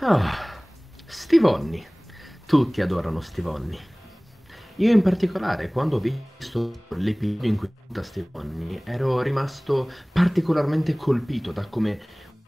Ah, Stivonni. Tutti adorano Stivonni. Io in particolare, quando ho visto l'episodio in cui da Stivonni, ero rimasto particolarmente colpito da come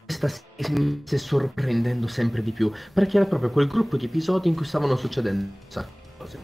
questa mi stesse sorprendendo sempre di più, perché era proprio quel gruppo di episodi in cui stavano succedendo un sacco di cose.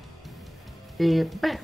E beh,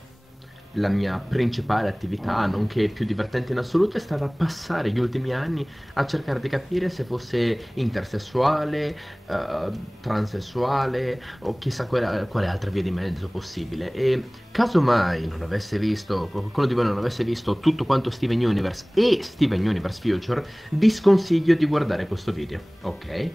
la mia principale attività, nonché più divertente in assoluto, è stata passare gli ultimi anni a cercare di capire se fosse intersessuale, uh, transessuale o chissà quale, quale, altra via di mezzo possibile. E casomai non avesse visto, qualcuno di voi non avesse visto tutto quanto Steven Universe e Steven Universe Future, vi sconsiglio di guardare questo video, ok?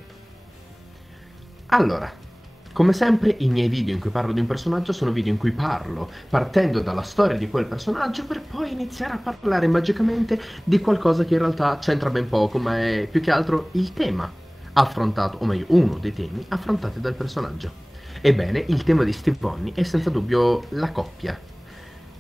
Allora, come sempre i miei video in cui parlo di un personaggio sono video in cui parlo partendo dalla storia di quel personaggio per poi iniziare a parlare magicamente di qualcosa che in realtà c'entra ben poco ma è più che altro il tema affrontato, o meglio uno dei temi affrontati dal personaggio. Ebbene, il tema di Steve Bonnie è senza dubbio la coppia,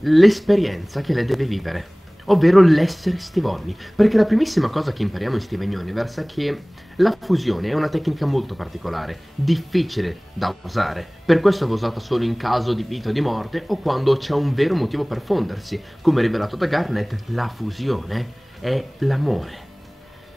l'esperienza che lei deve vivere, ovvero l'essere Steve perché la primissima cosa che impariamo in Steven Universe è che la fusione è una tecnica molto particolare, difficile da usare, per questo va usata solo in caso di vita o di morte o quando c'è un vero motivo per fondersi. Come rivelato da Garnet, la fusione è l'amore.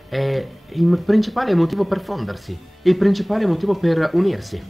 È il principale motivo per fondersi, il principale motivo per unirsi.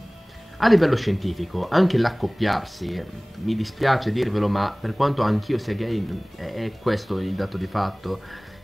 A livello scientifico, anche l'accoppiarsi, mi dispiace dirvelo, ma per quanto anch'io sia gay, è questo il dato di fatto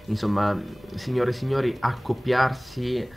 insomma, signore e signori, accoppiarsi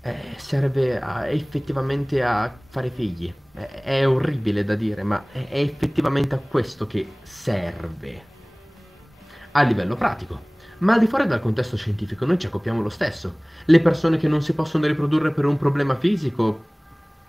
eh, serve a, effettivamente a fare figli. È, è, orribile da dire, ma è, è effettivamente a questo che serve. A livello pratico. Ma al di fuori dal contesto scientifico noi ci accoppiamo lo stesso. Le persone che non si possono riprodurre per un problema fisico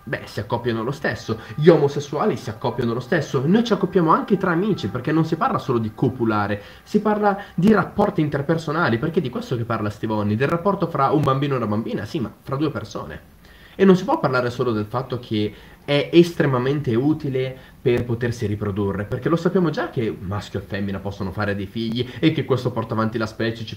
beh, si accoppiano lo stesso. Gli omosessuali si accoppiano lo stesso. Noi ci accoppiamo anche tra amici, perché non si parla solo di copulare, si parla di rapporti interpersonali, perché è di questo che parla Stivoni, del rapporto fra un bambino e una bambina, sì, ma fra due persone. E non si può parlare solo del fatto che è estremamente utile per potersi riprodurre, perché lo sappiamo già che maschio e femmina possono fare dei figli e che questo porta avanti la specie e ci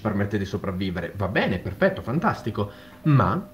permette di sopravvivere. Va bene, perfetto, fantastico, ma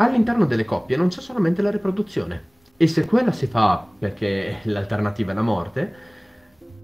All'interno delle coppie non c'è solamente la riproduzione. E se quella si fa perché l'alternativa è la morte,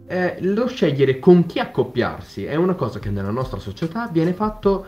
eh, lo scegliere con chi accoppiarsi è una cosa che nella nostra società viene fatto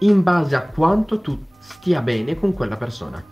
in base a quanto tu stia bene con quella persona.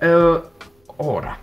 Uh, ora,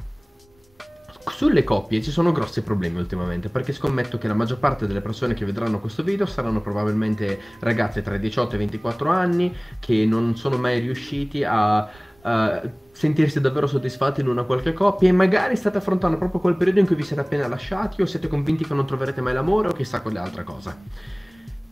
sulle coppie ci sono grossi problemi ultimamente perché scommetto che la maggior parte delle persone che vedranno questo video saranno probabilmente ragazze tra i 18 e i 24 anni che non sono mai riusciti a uh, sentirsi davvero soddisfatti in una qualche coppia e magari state affrontando proprio quel periodo in cui vi siete appena lasciati o siete convinti che non troverete mai l'amore o chissà quale altra cosa.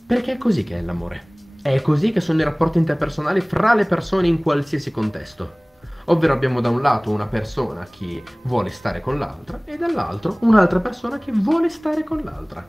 Perché è così che è l'amore. È così che sono i rapporti interpersonali fra le persone in qualsiasi contesto. Ovvero abbiamo da un lato una persona che vuole stare con l'altra e dall'altro un'altra persona che vuole stare con l'altra.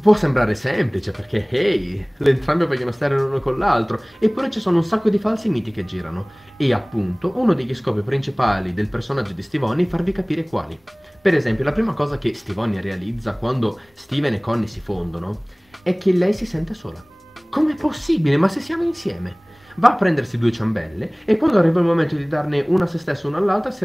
Può sembrare semplice perché, hey, le entrambe vogliono stare l'uno con l'altro, eppure ci sono un sacco di falsi miti che girano. E appunto, uno degli scopi principali del personaggio di Stivoni è farvi capire quali. Per esempio, la prima cosa che Stivoni realizza quando Steven e Connie si fondono è che lei si sente sola. Com'è possibile? Ma se siamo insieme? Va a prendersi due ciambelle e quando arriva il momento di darne una a se stessa e una all'altra si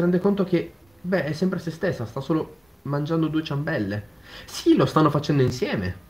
rende conto che, beh, è sempre se stessa, sta solo mangiando due ciambelle. Sì, lo stanno facendo insieme.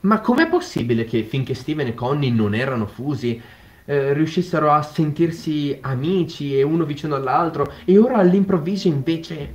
Ma com'è possibile che finché Steven e Connie non erano fusi, eh, riuscissero a sentirsi amici e uno vicino all'altro e ora all'improvviso invece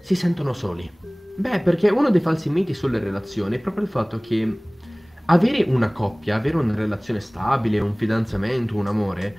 si sentono soli? Beh, perché uno dei falsi miti sulle relazioni è proprio il fatto che avere una coppia, avere una relazione stabile, un fidanzamento, un amore,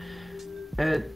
eh,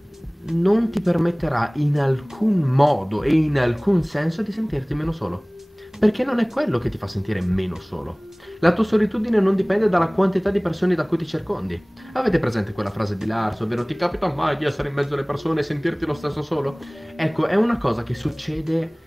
non ti permetterà in alcun modo e in alcun senso di sentirti meno solo. Perché non è quello che ti fa sentire meno solo. La tua solitudine non dipende dalla quantità di persone da cui ti circondi. Avete presente quella frase di Lars, ovvero ti capita mai di essere in mezzo alle persone e sentirti lo stesso solo? Ecco, è una cosa che succede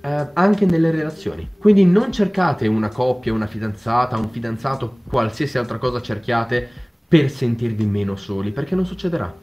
eh, anche nelle relazioni. Quindi non cercate una coppia, una fidanzata, un fidanzato, qualsiasi altra cosa cerchiate per sentirvi meno soli, perché non succederà.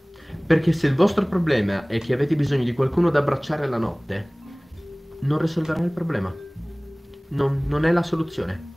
Perché se il vostro problema è che avete bisogno di qualcuno da abbracciare la notte, non risolverà il problema. Non, non è la soluzione.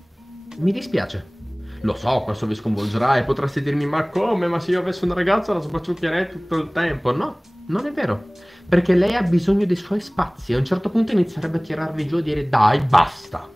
Mi dispiace. Lo so, questo vi sconvolgerà e potreste dirmi ma come? Ma se io avessi una ragazza la sbaciucchierei tutto il tempo. No, Non è vero, perché lei ha bisogno dei suoi spazi e a un certo punto inizierebbe a tirarvi giù e dire dai, basta.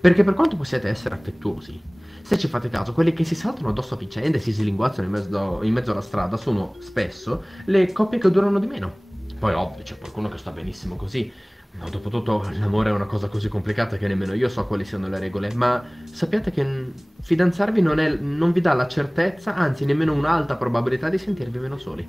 Perché per quanto possiate essere affettuosi, se ci fate caso, quelli che si saltano addosso a vicenda e si slinguazzano in mezzo, in mezzo alla strada sono spesso le coppie che durano di meno. Poi ovvio, c'è qualcuno che sta benissimo così. Ma dopo tutto l'amore è una cosa così complicata che nemmeno io so quali siano le regole, ma sappiate che fidanzarvi non, è, non vi dà la certezza, anzi nemmeno un'alta probabilità di sentirvi meno soli.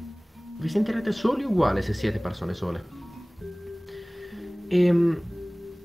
Vi sentirete soli uguale se siete persone sole. E ehm,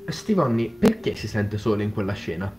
Steve Onni, perché si sente solo in quella scena?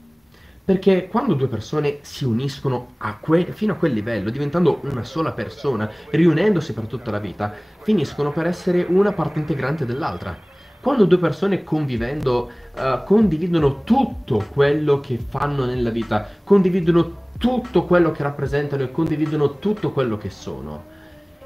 Perché quando due persone si uniscono a fino a quel livello, diventando una sola persona, riunendosi per tutta la vita, finiscono per essere una parte integrante dell'altra quando due persone convivendo uh, condividono tutto quello che fanno nella vita, condividono tutto quello che rappresentano e condividono tutto quello che sono,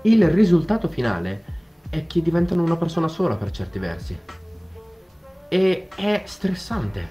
il risultato finale è che diventano una persona sola per certi versi. E è stressante,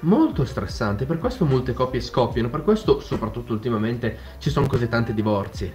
molto stressante, per questo molte coppie scoppiano, per questo soprattutto ultimamente ci sono così tanti divorzi.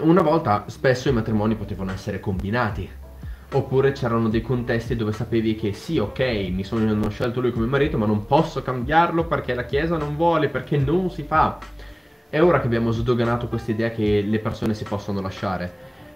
Una volta spesso i matrimoni potevano essere combinati, Oppure c'erano dei contesti dove sapevi che sì, ok, mi sono scelto lui come marito, ma non posso cambiarlo perché la Chiesa non vuole, perché non si fa. È ora che abbiamo sdoganato questa idea che le persone si possono lasciare.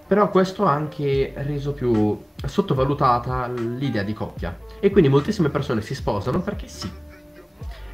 Però questo ha anche reso più sottovalutata l'idea di coppia. E quindi moltissime persone si sposano perché sì.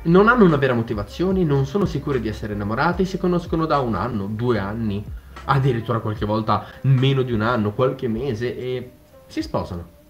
Non hanno una vera motivazione, non sono sicuri di essere innamorati, si conoscono da un anno, due anni, addirittura qualche volta meno di un anno, qualche mese e si sposano.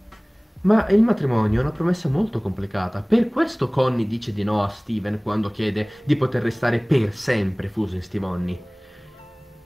Ma il matrimonio è una promessa molto complicata. Per questo Connie dice di no a Steven quando chiede di poter restare per sempre fuso in Stivonni.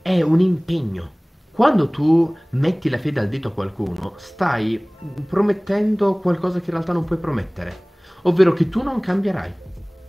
È un impegno. Quando tu metti la fede al dito a qualcuno, stai promettendo qualcosa che in realtà non puoi promettere. Ovvero che tu non cambierai.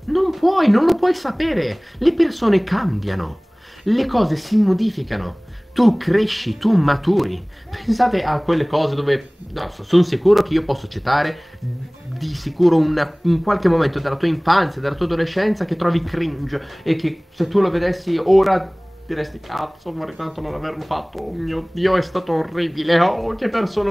Non puoi, non lo puoi sapere. Le persone cambiano. Le cose si modificano tu cresci, tu maturi. Pensate a quelle cose dove no, sono sicuro che io posso citare di sicuro una, in qualche momento della tua infanzia, della tua adolescenza che trovi cringe e che se tu lo vedessi ora diresti cazzo vorrei tanto non averlo fatto, oh mio dio è stato orribile, oh che persona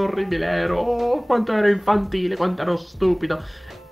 orribile ero, oh quanto ero infantile, quanto ero stupido.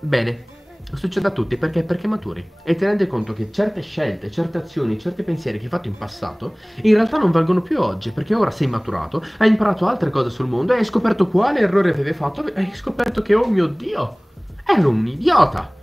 Bene, Succede a tutti perché? Perché maturi e ti rendi conto che certe scelte, certe azioni, certi pensieri che hai fatto in passato in realtà non valgono più oggi perché ora sei maturato, hai imparato altre cose sul mondo e hai scoperto quale errore avevi fatto e hai scoperto che, oh mio Dio, ero un idiota.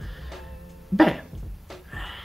Beh,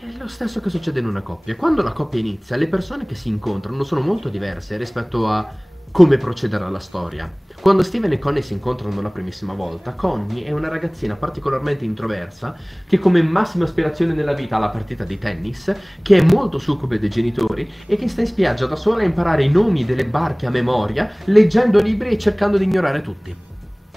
è lo stesso che succede in una coppia. Quando la coppia inizia, le persone che si incontrano sono molto diverse rispetto a come procederà la storia. Quando Steven e Connie si incontrano la primissima volta, Connie è una ragazzina particolarmente introversa che come massima aspirazione nella vita ha la partita di tennis, che è molto succube dei genitori e che sta in spiaggia da sola a imparare i nomi delle barche a memoria, leggendo libri e cercando di ignorare tutti.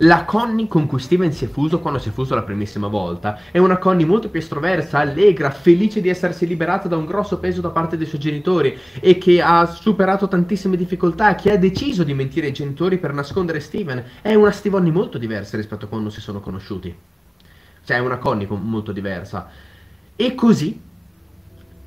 La Connie con cui Steven si è fuso quando si è fuso la primissima volta è una Connie molto più estroversa, allegra, felice di essersi liberata da un grosso peso da parte dei suoi genitori e che ha superato tantissime difficoltà, che ha deciso di mentire ai genitori per nascondere Steven. È una Stevonni molto diversa rispetto a quando si sono conosciuti. Cioè è una Connie molto diversa. E così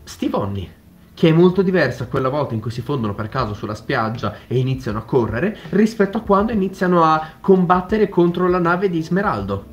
Stevonni che è molto diversa quella volta in cui si fondono per caso sulla spiaggia e iniziano a correre rispetto a quando iniziano a combattere contro la nave di Smeraldo.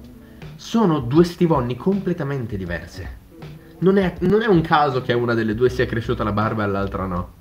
Sono due stivonni completamente diverse. Non è, non è un caso che a una delle due sia cresciuta la barba e all'altra no.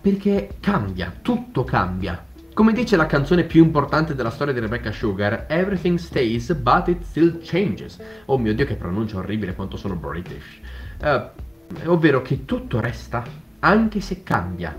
Perché cambia, tutto cambia. Come dice la canzone più importante della storia di Rebecca Sugar, Everything stays but it still changes. Oh mio dio che pronuncia orribile quanto sono British. Uh, ovvero che tutto resta anche se cambia.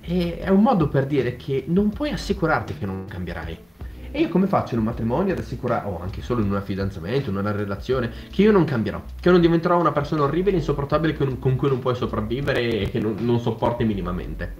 E è un modo per dire che non puoi assicurarti che non cambierai. E io come faccio in un matrimonio ad assicurare, o anche solo in un fidanzamento, in una relazione, che io non cambierò, che non diventerò una persona orribile, insopportabile, con cui non puoi sopravvivere e che non, non sopporti minimamente.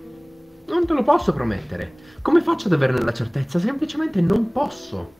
Non te lo posso promettere. Come faccio ad averne la certezza? Semplicemente non posso.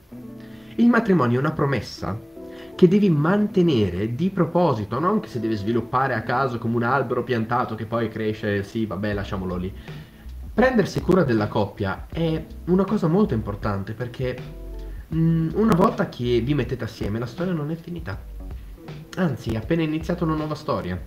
Il matrimonio è una promessa che devi mantenere di proposito, non che si deve sviluppare a caso come un albero piantato che poi cresce, sì, vabbè, lasciamolo lì. Prendersi cura della coppia è una cosa molto importante perché mh, mm, una volta che vi mettete assieme la storia non è finita. Anzi, è appena iniziata una nuova storia.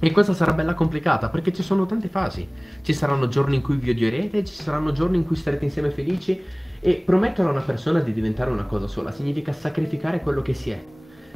E questa sarà bella complicata perché ci sono tante fasi. Ci saranno giorni in cui vi odierete, ci saranno giorni in cui starete insieme felici e promettere a una persona di diventare una cosa sola significa sacrificare quello che si è.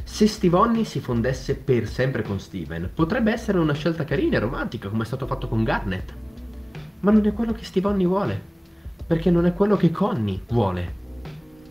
Se Stivonni si fondesse per sempre con Steven, potrebbe essere una scelta carina e romantica come è stato fatto con Garnet. Ma non è quello che Stivonni vuole, perché non è quello che Connie vuole.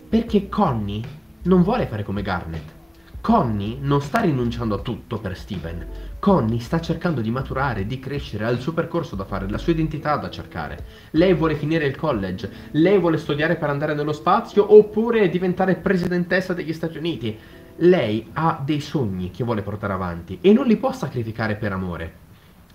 Perché Connie non vuole fare come Garnet. Connie non sta rinunciando a tutto per Steven. Connie sta cercando di maturare, di crescere, ha il suo percorso da fare, la sua identità da cercare. Lei vuole finire il college, lei vuole studiare per andare nello spazio oppure diventare presidentessa degli Stati Uniti. Lei ha dei sogni che vuole portare avanti e non li può sacrificare per amore.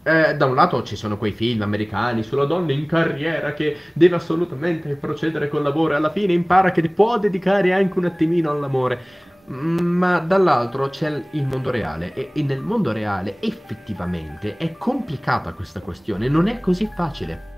Eh, da un lato ci sono quei film americani sulla donna in carriera che deve assolutamente procedere col lavoro e alla fine impara che può dedicare anche un attimino all'amore. Ma dall'altro c'è il mondo reale e, e nel mondo reale effettivamente è complicata questa questione, non è così facile.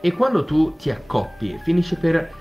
E quando tu ti accoppi finisci per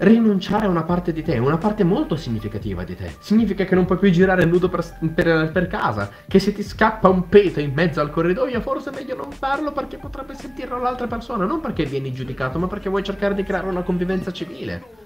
rinunciare a una parte di te, una parte molto significativa di te. Significa che non puoi più girare nudo per, per, per, casa, che se ti scappa un peto in mezzo al corridoio forse è meglio non farlo perché potrebbe sentirlo l'altra persona, non perché vieni giudicato, ma perché vuoi cercare di creare una convivenza civile.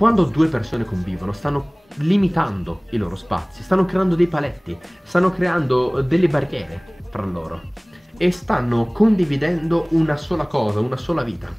Quando due persone convivono, stanno limitando i loro spazi, stanno creando dei paletti, stanno creando delle barriere fra loro e stanno condividendo una sola cosa, una sola vita.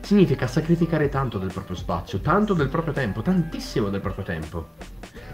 Significa sacrificare tanto del proprio spazio, tanto del proprio tempo, tantissimo del proprio tempo.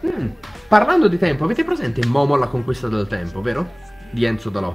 Mm, parlando di tempo, avete presente Momo alla conquista del tempo, vero? Di Enzo Dalò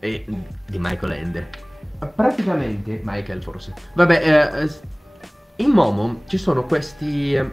e di Michael Ende. Praticamente, Michael forse. Vabbè, eh, in Momo ci sono questi... Eh,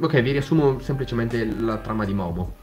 ok, vi riassumo semplicemente la trama di Momo.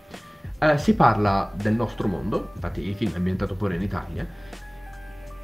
Uh, si parla del nostro mondo, infatti il film è ambientato pure in Italia,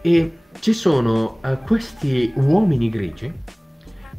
e ci sono uh, questi uomini grigi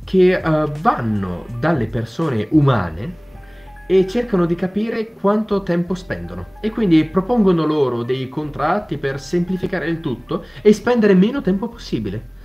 che uh, vanno dalle persone umane e cercano di capire quanto tempo spendono e quindi propongono loro dei contratti per semplificare il tutto e spendere meno tempo possibile.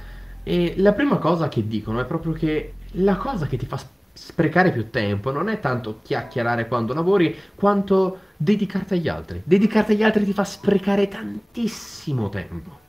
E la prima cosa che dicono è proprio che la cosa che ti fa sprecare più tempo non è tanto chiacchierare quando lavori, quanto dedicarti agli altri. Dedicarti agli altri ti fa sprecare tantissimo tempo.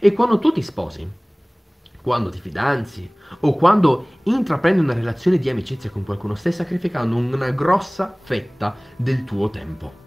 E quando tu ti sposi, quando ti fidanzi o quando intraprendi una relazione di amicizia con qualcuno, stai sacrificando una grossa fetta del tuo tempo.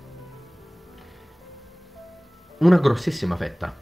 Una grossissima fetta.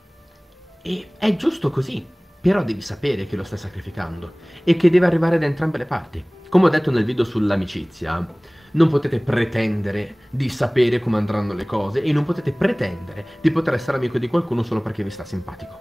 E è giusto così. Però devi sapere che lo stai sacrificando e che deve arrivare da entrambe le parti. Come ho detto nel video sull'amicizia, non potete pretendere di sapere come andranno le cose e non potete pretendere di poter essere amico di qualcuno solo perché vi sta simpatico.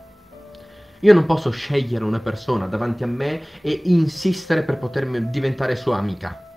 Io non posso scegliere una persona davanti a me e insistere per potermi diventare sua amica.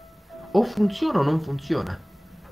O funziona o non funziona.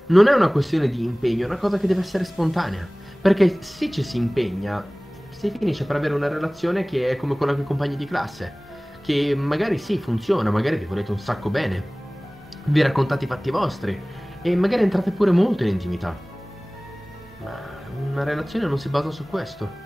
Non è una questione di impegno, è una cosa che deve essere spontanea. Perché se ci si impegna, si finisce per avere una relazione che è come quella con i compagni di classe. Che magari sì, funziona, magari vi volete un sacco bene, vi raccontate i fatti vostri e magari entrate pure molto in intimità. Ma una relazione non si basa su questo.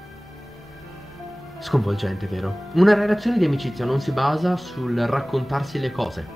Sconvolgente, vero? Una relazione di amicizia non si basa sul raccontarsi le cose.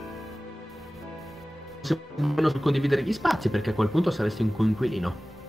Non si basa sul condividere gli spazi, perché a quel punto saresti un coinquilino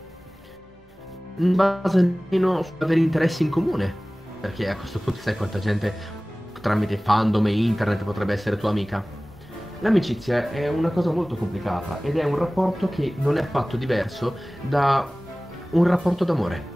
in base meno su avere interessi in comune. Perché a questo punto sai quanta gente tramite fandom e internet potrebbe essere tua amica. L'amicizia è una cosa molto complicata ed è un rapporto che non è affatto diverso da un rapporto d'amore.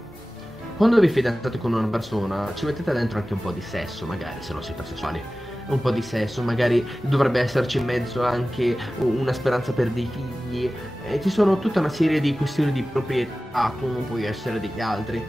Quando vi fidanzate con una persona ci mettete dentro anche un po' di sesso, magari se non siete sessuali un po' di sesso, magari dovrebbe esserci in mezzo anche una speranza per dei figli, e ci sono tutta una serie di questioni di proprietà, tu non puoi essere degli altri.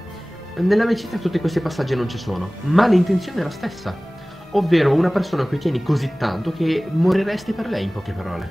Nell'amicizia tutti questi passaggi non ci sono, ma l'intenzione è la stessa, ovvero una persona a cui tieni così tanto che moriresti per lei in poche parole.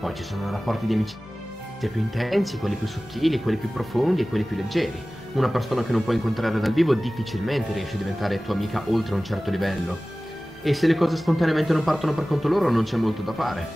Poi ci sono rapporti di amicizia più intensi, quelli più sottili, quelli più profondi e quelli più leggeri. Una persona che non puoi incontrare dal vivo difficilmente riesce a diventare tua amica oltre un certo livello e se le cose spontaneamente non partono per conto loro non c'è molto da fare.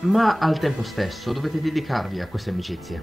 Ma al tempo stesso dovete dedicarvi a queste amicizie.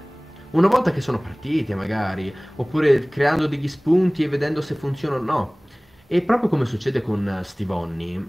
Una volta che sono partite magari, oppure creando degli spunti e vedendo se funzionano o no. E proprio come succede con Stivonni,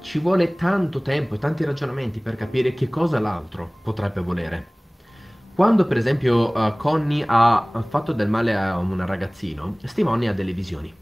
ci vuole tanto tempo e tanti ragionamenti per capire che cosa l'altro potrebbe volere. Quando per esempio uh, Connie ha fatto del male a un ragazzino, Stimoni ha delle visioni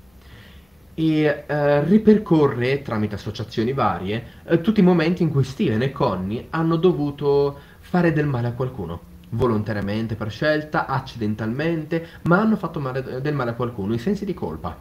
e uh, ripercorre tramite associazioni varie uh, tutti i momenti in cui Steven e Connie hanno dovuto fare del male a qualcuno volontariamente per scelta, accidentalmente, ma hanno fatto male, del male a qualcuno, i sensi di colpa.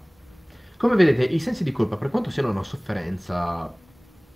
Come vedete, i sensi di colpa, per quanto siano una sofferenza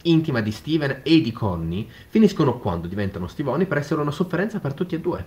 intima di Steven e di Connie, finiscono quando diventano stivoni per essere una sofferenza per tutti e due.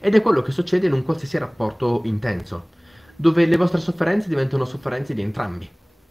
Ed è quello che succede in un qualsiasi rapporto intenso, dove le vostre sofferenze diventano sofferenze di entrambi.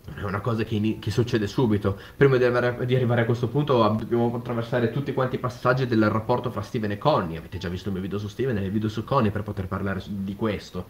Non è una cosa che, che succede subito. Prima di arrivare, di arrivare, a questo punto dobbiamo attraversare tutti quanti i passaggi del rapporto fra Steven e Connie. Avete già visto il mio video su Steven e il video su Connie per poter parlare di questo.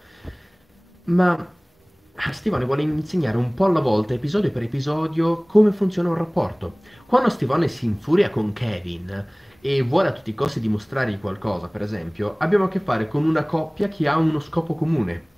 Ma Stivone vuole insegnare un po' alla volta, episodio per episodio, come funziona un rapporto. Quando Stivone si infuria con Kevin e vuole a tutti i costi dimostrargli qualcosa, per esempio, abbiamo a che fare con una coppia che ha uno scopo comune.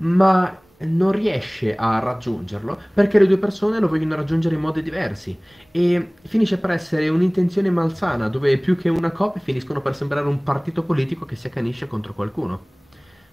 Ma non riesce a raggiungerlo perché le due persone lo vogliono raggiungere in modi diversi e finisce per essere un'intenzione malsana dove più che una coppia finiscono per sembrare un partito politico che si accanisce contro qualcuno.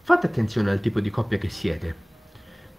Fate attenzione al tipo di coppia che siete,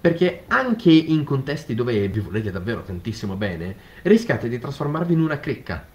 perché anche in contesti dove vi volete davvero tantissimo bene, rischiate di trasformarvi in una cricca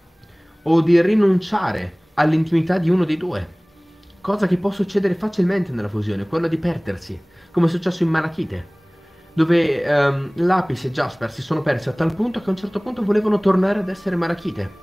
o di rinunciare all'intimità di uno dei due, cosa che può succedere facilmente nella fusione, quella di perdersi come è successo in Malachite, dove um, Lapis e Jasper si sono persi a tal punto che a un certo punto volevano tornare ad essere Malachite.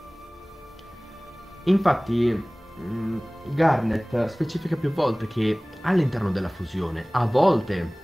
Infatti, um, Garnet specifica più volte che all'interno della fusione, a volte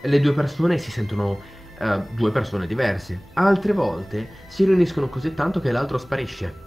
le due persone si sentono uh, due persone diverse, altre volte si riuniscono così tanto che l'altro sparisce.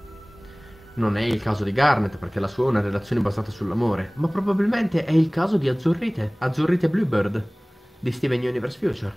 Non è il caso di Garnet perché la sua è una relazione basata sull'amore, ma probabilmente è il caso di Azzurrite, Azzurrite Bluebird, di Steven Universe Future.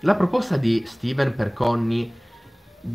La proposta di Steven per Connie,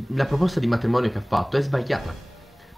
la proposta di matrimonio che ha fatto è sbagliata.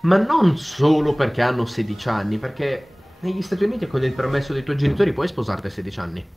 Ma non solo perché hanno 16 anni, perché negli Stati Uniti con il permesso dei tuoi genitori puoi sposarti a 16 anni.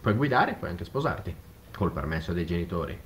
Puoi guidare, puoi anche sposarti, col permesso dei genitori.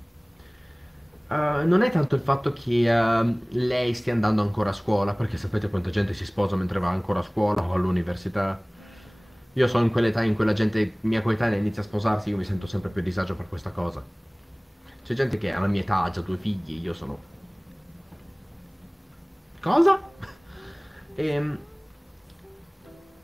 Uh, non è tanto il fatto che uh, lei stia andando ancora a scuola, perché sapete quanta gente si sposa mentre va ancora a scuola o all'università. Io sono in quell'età in cui la gente mia coetanea inizia a sposarsi, io mi sento sempre più a disagio per questa cosa. C'è gente che alla mia età ha già due figli, io sono... Cosa? e, ehm,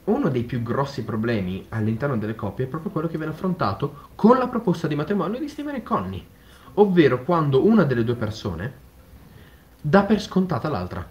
uno dei più grossi problemi all'interno delle coppie è proprio quello che viene affrontato con la proposta di matrimonio di Steven e Connie ovvero quando una delle due persone dà per scontata l'altra.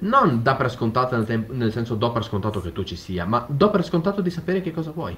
Non dà per scontata nel, nel, senso do per scontato che tu ci sia, ma do per scontato di sapere che cosa vuoi.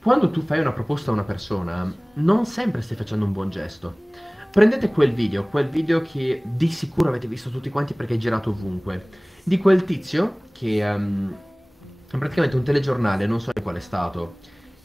Quando tu fai una proposta a una persona, non sempre stai facendo un buon gesto. Prendete quel video, quel video che di sicuro avete visto tutti quanti perché è girato ovunque, di quel tizio che um, è praticamente un telegiornale, non so di quale stato,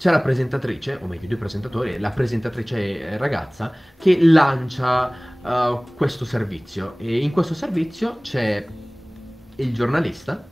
c'è la presentatrice, o meglio due presentatori, la presentatrice ragazza che lancia uh, questo servizio e in questo servizio c'è il giornalista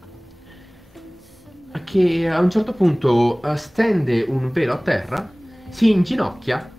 che a un certo punto uh, stende un velo a terra, si inginocchia,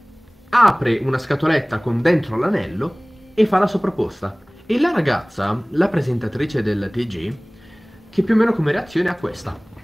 apre una scatoletta con dentro l'anello e fa la sua proposta. E la ragazza, la presentatrice del TG, che più o meno come reazione ha questa.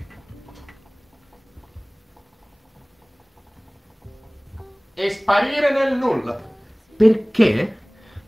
E sparire nel nulla. Perché?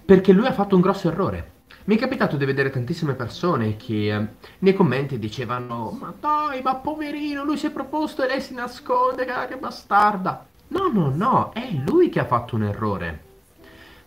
Perché lui ha fatto un grosso errore. Mi è capitato di vedere tantissime persone che eh, nei commenti dicevano Ma dai, ma poverino, lui si è proposto e lei si nasconde, che bastarda. No, no, no, è lui che ha fatto un errore.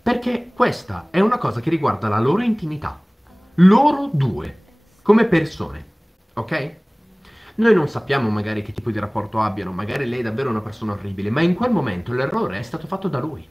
Perché questa è una cosa che riguarda la loro intimità. Loro due, come persone. Ok? Noi non sappiamo magari che tipo di rapporto abbiano, magari lei è davvero una persona orribile, ma in quel momento l'errore è stato fatto da lui.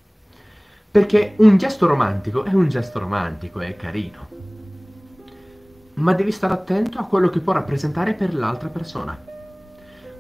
Perché un gesto romantico è un gesto romantico, è carino. Ma devi stare attento a quello che può rappresentare per l'altra persona.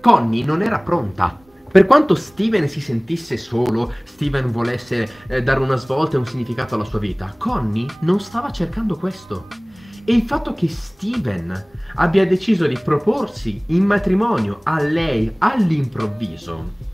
Connie non era pronta. Per quanto Steven si sentisse solo, Steven volesse eh, dare una svolta e un significato alla sua vita, Connie non stava cercando questo. E il fatto che Steven abbia deciso di proporsi in matrimonio a lei all'improvviso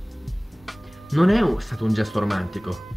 non è stato un gesto romantico.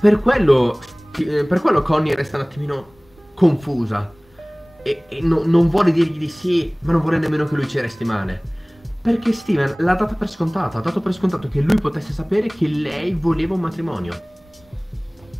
Per quello, eh, per quello Connie resta un attimino confusa. e, e no, non vuole dirgli di sì, ma non vuole nemmeno che lui ci resti male. Perché Steven l'ha data per scontata, ha dato per scontato che lui potesse sapere che lei voleva un matrimonio.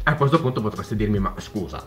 A questo punto potreste dirmi, ma scusa,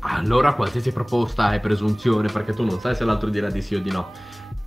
allora qualsiasi proposta è presunzione perché tu non sai se l'altro dirà di sì o di no.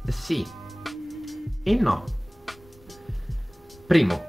Sì e no. Primo,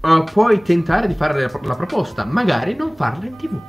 uh, puoi tentare di fare la proposta, magari non farla in tv.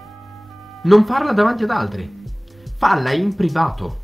Non farla davanti ad altri. Falla in privato.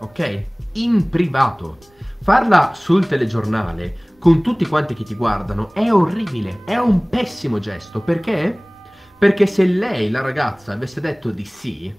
Ok? In privato. Farla sul telegiornale con tutti quanti che ti guardano è orribile, è un pessimo gesto. Perché? Perché se lei, la ragazza, avesse detto di sì,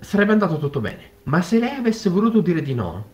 sarebbe andato tutto bene. Ma se lei avesse voluto dire di no,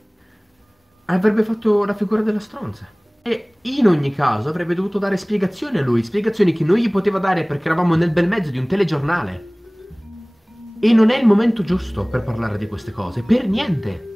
avrebbe fatto la figura della stronza. E in ogni caso avrebbe dovuto dare spiegazioni a lui, spiegazioni che non gli poteva dare perché eravamo nel bel mezzo di un telegiornale. E non è il momento giusto per parlare di queste cose, per niente.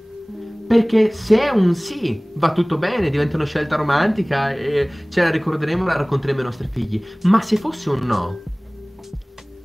Perché se è un sì, va tutto bene, diventa una scelta romantica e ce la ricorderemo e la racconteremo ai nostri figli. Ma se fosse un no,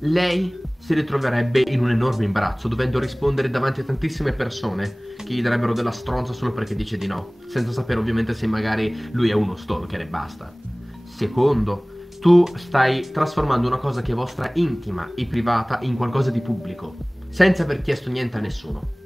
lei si ritroverebbe in un enorme imbarazzo, dovendo rispondere davanti a tantissime persone che gli darebbero della stronza solo perché dice di no, senza sapere ovviamente se magari lui è uno stalker e basta. Secondo, tu stai trasformando una cosa che è vostra intima e privata in qualcosa di pubblico, senza aver chiesto niente a nessuno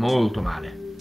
molto male.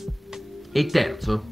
E terzo,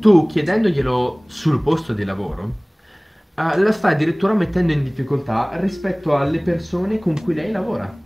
tu chiedendoglielo sul posto di lavoro, uh, la stai addirittura mettendo in difficoltà rispetto alle persone con cui lei lavora.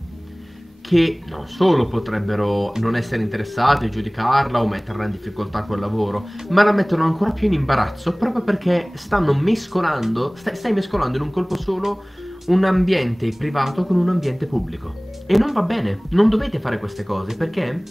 Che non solo potrebbero non essere interessate a giudicarla o metterla in difficoltà col lavoro, ma la mettono ancora più in imbarazzo proprio perché stanno mescolando, stai, stai mescolando in un colpo solo un ambiente privato con un ambiente pubblico. E non va bene, non dovete fare queste cose perché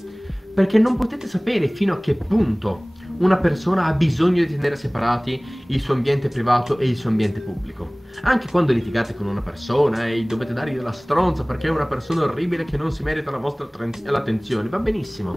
perché non potete sapere fino a che punto una persona ha bisogno di tenere separati il suo ambiente privato e il suo ambiente pubblico. Anche quando litigate con una persona e dovete dargli della stronza perché è una persona orribile che non si merita la vostra attenzione, va benissimo.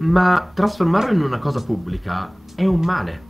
Ma trasformarlo in una cosa pubblica è un male.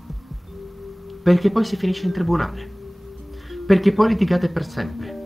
Perché poi si finisce in tribunale. Perché poi litigate per sempre.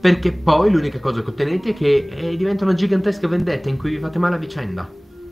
Perché poi l'unica cosa che ottenete è che eh, diventa una gigantesca vendetta in cui vi fate male a vicenda.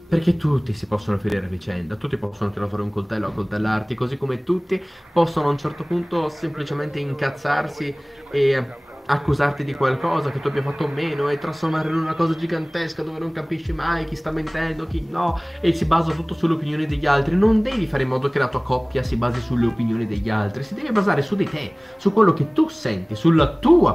Perché tutti si possono ferire a vicenda, tutti possono tirare fuori un coltello a coltellarti, così come tutti possono a un certo punto semplicemente incazzarsi e accusarti di qualcosa che tu abbia fatto meno e trasformarlo in una cosa gigantesca dove non capisci mai chi sta mentendo, chi no e si basa tutto sulle opinioni degli altri. Non devi fare in modo che la tua coppia si basi sulle opinioni degli altri, si deve basare su di te, su quello che tu senti, sulla tua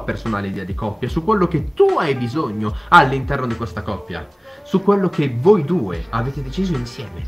personale idea di coppia, su quello che tu hai bisogno all'interno di questa coppia, su quello che voi due avete deciso insieme.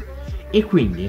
E quindi,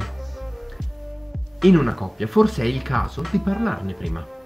in una coppia, forse è il caso di parlarne prima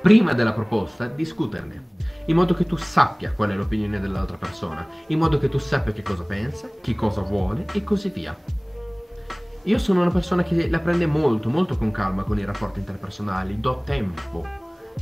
prima della proposta, discuterne, in modo che tu sappia qual è l'opinione dell'altra persona, in modo che tu sappia che cosa pensa, che cosa vuole e così via. Io sono una persona che la prende molto, molto con calma con i rapporti interpersonali, do tempo,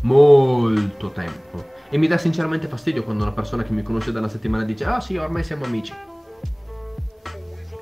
molto tempo. E mi dà sinceramente fastidio quando una persona che mi conosce da una settimana dice ah sì, ormai siamo amici.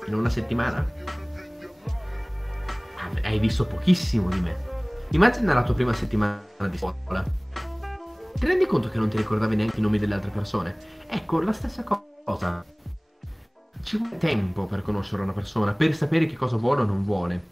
In una settimana? Hai visto pochissimo di me. Immagina la tua prima settimana di scuola. Ti rendi conto che non ti ricordavi neanche i nomi delle altre persone? Ecco, la stessa cosa. Ci vuole tempo per conoscere una persona, per sapere che cosa vuole o non vuole.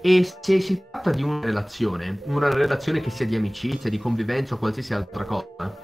E se si tratta di una relazione, una relazione che sia di amicizia, di convivenza o qualsiasi altra cosa,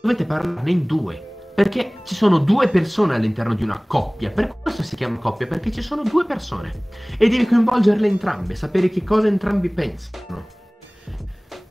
dovete parlarne in due. Perché ci sono due persone all'interno di una coppia. Per questo si chiama coppia, perché ci sono due persone. E devi coinvolgerle entrambe, sapere che cosa entrambi pensano.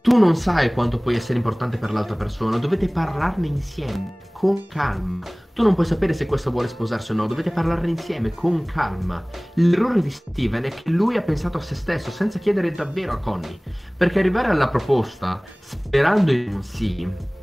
Tu non sai quanto puoi essere importante per l'altra persona, dovete parlarne insieme, con calma. Tu non puoi sapere se questo vuole sposarsi o no, dovete parlarne insieme, con calma. L'errore di Steven è che lui ha pensato a se stesso senza chiedere davvero a Connie. Perché arrivare alla proposta, sperando in un sì,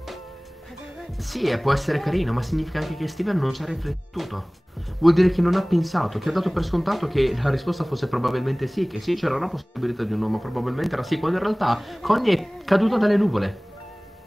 sì, può essere carino, ma significa anche che Steven non ci ha riflettuto. Vuol dire che non ha pensato, che ha dato per scontato che la risposta fosse probabilmente sì, che sì, c'era una possibilità di un no, ma probabilmente era sì, quando in realtà Connie è caduta dalle nuvole.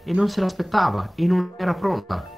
E non se l'aspettava, e non era pronta.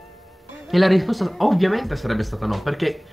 E la risposta ovviamente sarebbe stata no, perché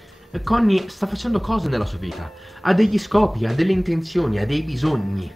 Connie sta facendo cose nella sua vita. Ha degli scopi, ha delle intenzioni, ha dei bisogni.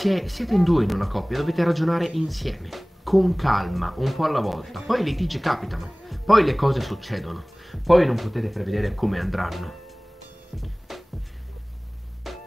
Sie siete in due in una coppia, dovete ragionare insieme, con calma, un po' alla volta. Poi i litigi capitano, poi le cose succedono, poi non potete prevedere come andranno.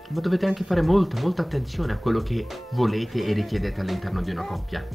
Ma dovete anche fare molta, molta attenzione a quello che volete e richiedete all'interno di una coppia.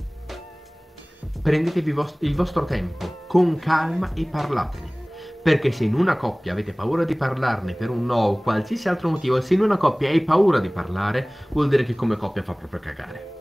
Prendetevi il vostro tempo, con calma e parlatene. Perché se in una coppia avete paura di parlarne per un no o qualsiasi altro motivo, se in una coppia hai paura di parlare, vuol dire che come coppia fa proprio cagare.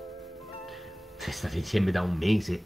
Se state insieme da un mese,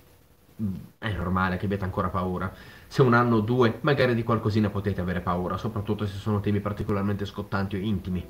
mm, è normale che abbiate ancora paura. Se un anno o due, magari di qualcosina potete avere paura, soprattutto se sono temi particolarmente scottanti o intimi.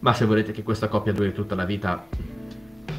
Ma se volete che questa coppia duri tutta la vita,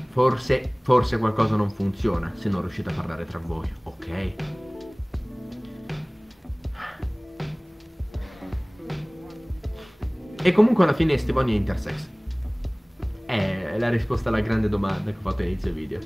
forse, forse qualcosa non funziona se non riuscite a parlare tra voi, ok? E comunque alla fine Stevoni è intersex. È la risposta alla grande domanda che ho fatto all'inizio del video.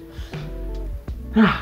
Ah.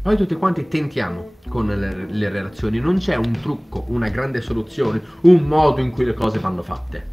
Poi tutti quanti tentiamo con le, le, relazioni, non c'è un trucco, una grande soluzione, un modo in cui le cose vanno fatte.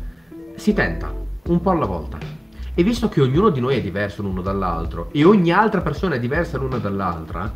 Si tenta, un po' alla volta. E visto che ognuno di noi è diverso l'uno dall'altro e ogni altra persona è diversa l'una dall'altra,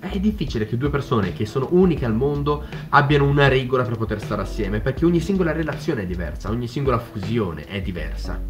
è difficile che due persone che sono uniche al mondo abbiano una regola per poter stare assieme, perché ogni singola relazione è diversa, ogni singola fusione è diversa.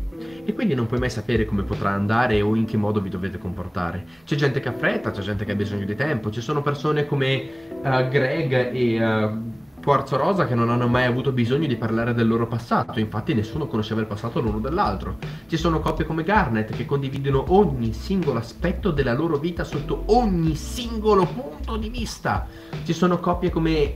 E quindi non puoi mai sapere come potrà andare o in che modo vi dovete comportare. C'è gente che ha fretta, c'è gente che ha bisogno di tempo, ci sono persone come uh, Greg e uh, Quarzo Rosa che non hanno mai avuto bisogno di parlare del loro passato, infatti nessuno conosceva il passato l'uno dell'altro. Ci sono coppie come Garnet che condividono ogni singolo aspetto della loro vita sotto ogni singolo punto di vista. Ci sono coppie come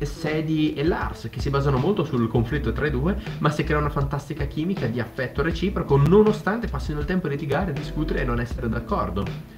Sadie e Lars che si basano molto sul conflitto tra i due, ma si crea una fantastica chimica di affetto reciproco nonostante passino il tempo a litigare, discutere e non essere d'accordo.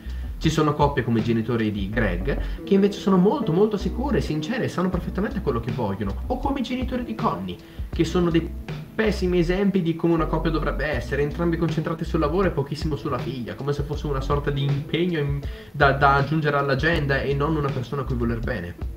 Ci sono coppie come i genitori di Greg che invece sono molto molto sicure, sincere e sanno perfettamente quello che vogliono. O come i genitori di Connie, che sono dei pessimi esempi di come una coppia dovrebbe essere, entrambi concentrati sul lavoro e pochissimo sulla figlia, come se fosse una sorta di impegno in, da, da aggiungere all'agenda e non una persona a cui voler bene.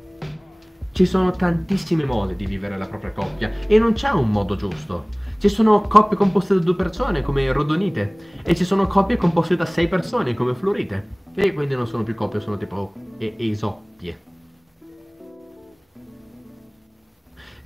Ci sono tantissimi modi di vivere la propria coppia e non c'è un modo giusto. Ci sono coppie composte da due persone come Rodonite e ci sono coppie composte da sei persone come Florite. E quindi non sono più coppie, sono tipo esoppie.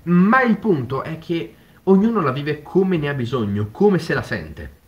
Ma il punto è che ognuno la vive come ne ha bisogno, come se la sente.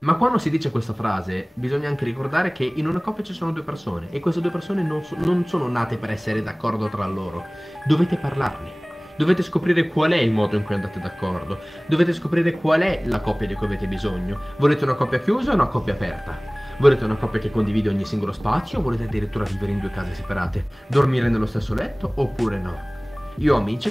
Ma quando si dice questa frase, bisogna anche ricordare che in una coppia ci sono due persone e queste due persone non, so, non sono nate per essere d'accordo tra loro. Dovete parlarne. Dovete scoprire qual è il modo in cui andate d'accordo. Dovete scoprire qual è la coppia di cui avete bisogno. Volete una coppia chiusa o una coppia aperta? Volete una coppia che condivide ogni singolo spazio o volete addirittura vivere in due case separate? Dormire nello stesso letto oppure no? Io ho amici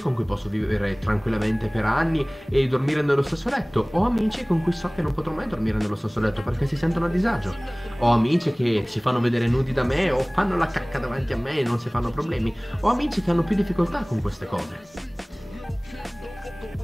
con cui posso vivere tranquillamente per anni e dormire nello stesso letto. Ho amici con cui so che non potrò mai dormire nello stesso letto perché si sentono a disagio. Ho amici che si fanno vedere nudi da me o fanno la cacca davanti a me e non si fanno problemi. Ho amici che hanno più difficoltà con queste cose.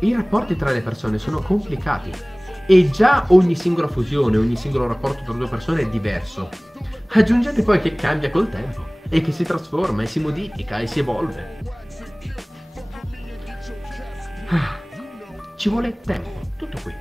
I rapporti tra le persone sono complicati e già ogni singola fusione, ogni singolo rapporto tra due persone è diverso. Aggiungete poi che cambia col tempo e che si trasforma e si modifica e si evolve. Ah, ci vuole tempo, tutto qui.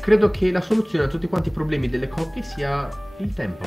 Credo che la soluzione a tutti quanti i problemi delle coppie sia il tempo.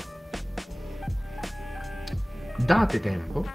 Date tempo,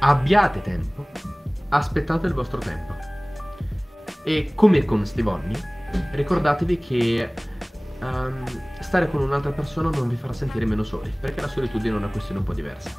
abbiate tempo, aspettate il vostro tempo. E come con Stivonni, ricordatevi che um, stare con un'altra persona non vi farà sentire meno soli, perché la solitudine è una questione un po' diversa.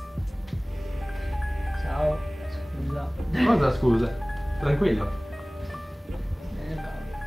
Ciao, scusa. Cosa scusa? Tranquillo.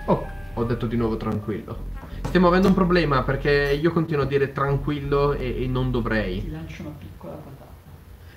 Oh, ho detto di nuovo tranquillo. Stiamo avendo un problema perché io continuo a dire tranquillo e, e non dovrei. Ti lancio una piccola patata.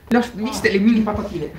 Le ho viste le mini patatine?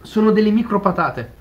Sono delle micro patate.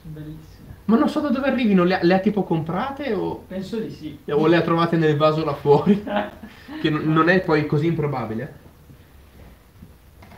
Sono bellissime. Ma non so da dove arrivino, le ha, le ha tipo comprate o... Penso di sì. O le ha trovate nel vaso là fuori? che non, è poi così improbabile?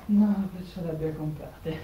No, penso le abbia comprate.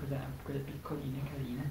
Cos'è? Quelle piccoline, carine.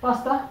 Basta?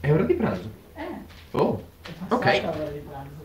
È ora di pranzo. Eh. Oh. È Ok. ora di pranzo.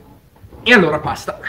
E allora pasta.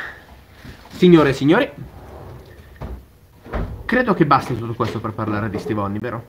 Signore e signori, credo che basti tutto questo per parlare di Stivonni, vero?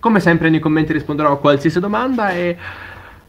Come sempre nei commenti risponderò a qualsiasi domanda e...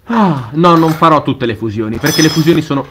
Ah, no, non farò tutte le fusioni, perché le fusioni sono...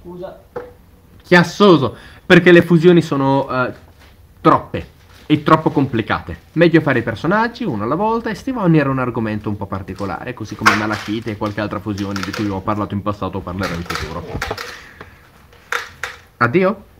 Scusa. Chiassoso, perché le fusioni sono eh, troppe e troppo complicate. Meglio fare i personaggi uno alla volta e Stivoni era un argomento un po' particolare, così come Malachite e qualche altra fusione di cui ho parlato in passato o parlerò in futuro. Addio.